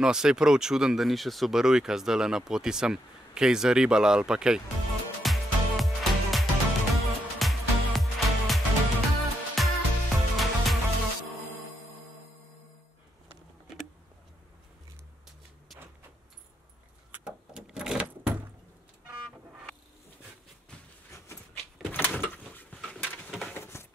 No, sej prav čuden, da ni še Subarujka zdaj na poti sem kaj zaribala ali pa kaj.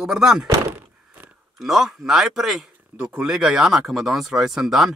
Dober dan. No, najprej do kolega Jana, ki ima danes rojsten dan,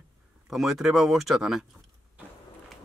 pa mu je treba voščati, a ne?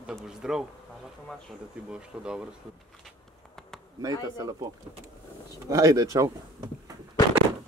Da boš zdrav, pa da ti bo šlo dobro. Mejte se lepo. Ajde, čau.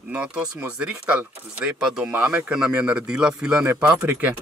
No, to smo zrihtali, zdaj pa do mame, ki nam je naredila filane paprike,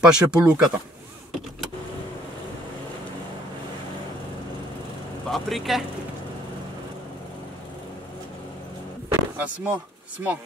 pa še polukata. Paprike. A smo, smo.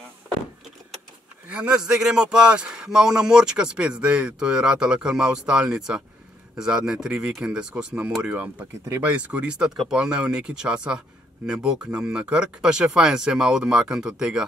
Ja, ne, zdaj gremo pa malo na morčka spet, zdaj to je ratala kar malo stalnica. Zadnje tri vikende skozi na morju, ampak je treba izkoristiti, ka pol v neki časa ne bo k nam na krk. Pa še fajn se je malo odmakniti od tega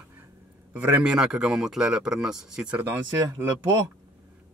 vremena, ki ga imamo tlele pri nas. Sicer danes je lepo,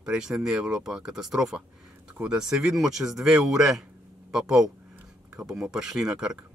prejšnje dni je bilo pa katastrofa. Tako da se vidimo čez dve ure pa pol, ko bomo prišli na krk.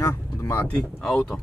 Ja, od mati avto.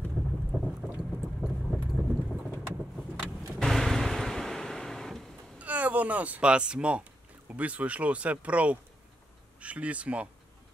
Evo nas. Pa smo. V bistvu je šlo vse prav. Šli smo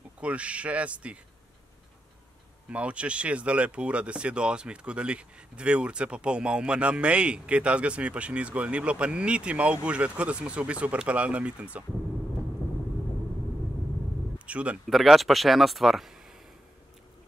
okoli šestih. Malo čez šest, zdaj je pa ura deset do osmih, tako da lih dve urce pa pol malo manj na meji. Kaj tazga se mi pa še ni zgolj. Ni bilo pa niti malo gužve, tako da smo se v bistvu pripeljali na mitinco. Čuden. Drugač pa še ena stvar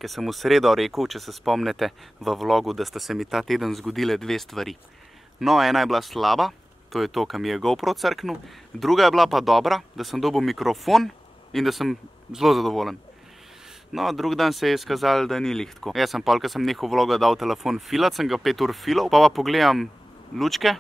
ki sem v sredo rekel, če se spomnite v vlogu, da sta se mi ta teden zgodile dve stvari. No, ena je bila slaba, to je to, kar mi je GoPro crknil, druga je bila pa dobra, da sem dobil mikrofon in da sem zelo zadovoljen. No, drug dan se je izkazalo, da ni lihtko. Jaz sem pa, ker sem nehal vlogo dal telefon filat, sem ga pet ur filal, pa pa pogledam lučke,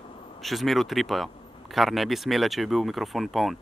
še zmeru tripajo, kar ne bi smele, če bi bil mikrofon poln.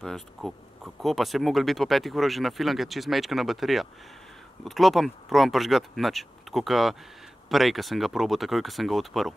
Pa jaz tako, kako, pa se bi mogli biti po petih urah že na filam, ker čist mečka na baterija odklopim, probam prižgati nič. Tako kot prej, ko sem ga probil, takoj, ko sem ga odprl.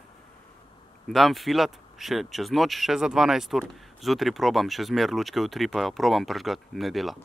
Dam filat, še čez noč, še za 12 ur, zjutraj probam, še zmer lučke utripajo, probam prižgati, ne dela.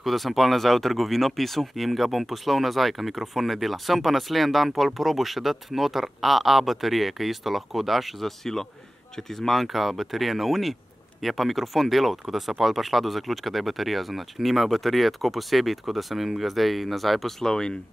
Tako da sem pol nazaj v trgovino pisal in ga bom poslal nazaj, ker mikrofon ne dela. Sem pa naslednji dan pol probo še dati noter AA baterije, ki isto lahko daš za silo, če ti zmanjka baterije na uni. Je pa mikrofon delal, tako da so pa prišla do zaključka, da je baterija za nič. Nimajo baterije tako posebej, tako da sem jim ga zdaj nazaj poslal in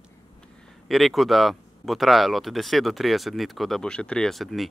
je rekel, da bo trajalo od 10 do 30 dni, tako da bo še 30 dni,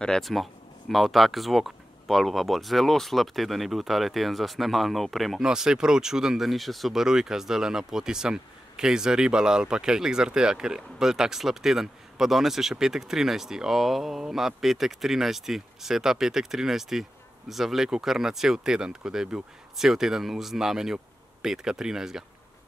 recimo, mal tak zvok, pol bo pa bolj. Zelo slab teden je bil tale teden za snemalno opremo. No, sej prav čuden, da ni še Subarujka zdaj na poti sem kaj zaribala ali pa kaj. Lih zaradi tega, ker je bolj tak slab teden. Pa danes je še petek 13. O, ma petek 13. Se je ta petek 13 zavlekel kar na cel teden, tako da je bil cel teden v znamenju petka 13.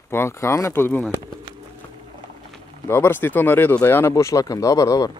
Pa kamne pod gume. Dobro si to naredil, da ja ne boš lakem. Dobar, dobar.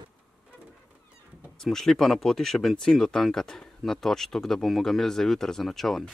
Smo šli pa na poti še benzin dotankat na toč, tako da bomo ga imeli za jutr za načovan.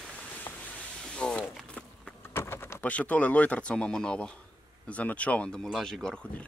Pa še tole lojtrco imamo novo, za načovan, da mu lažje gor hodili.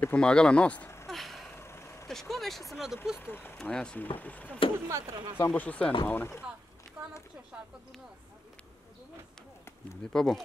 Je pomagala nost? Veš, sem na dopustu. A ja, sem na dopustu. Sem ful zmatrana. Sam boš vse malo, ne? Pa nas češ ali pa do nas. Lepa bo.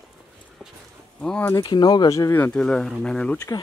O, nekaj novega že vidim, tele rumene lučke.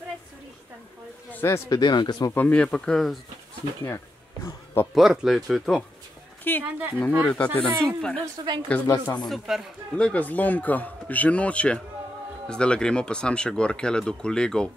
Prej so rihtali poletje. Vse je spedenan, ker smo pa mi je pa kar smetnjak. Pa prt, lej, to je to. Kje? Na morju ta teden. Super. Kaj zbila sama? Super. Lega zlomka, že noč je. Zdaj le gremo pa sam še gor, kele do kolegov.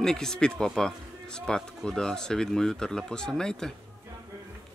Neki spit pa pa spat, tako da se vidimo jutr, lepo se mejte.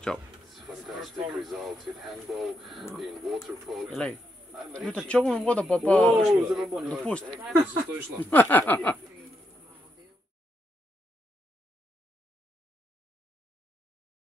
Čau. Lej, jutri čovno vodo pa pa dopust.